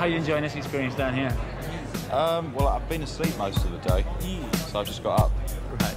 How are you enjoying this experience down here? Um, well, I've been asleep most of the day, so I've just got up. Right.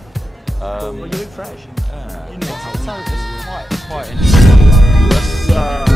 Um, Well, you look fresh. yeah. You know it's, it's quite, quite interesting. West side,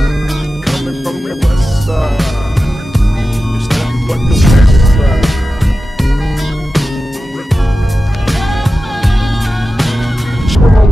coming from the west side. It's nothing but the west side.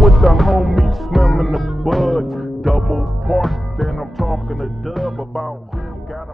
With the homies, smelling the bud. Double park, then I'm talking to Dub about who got a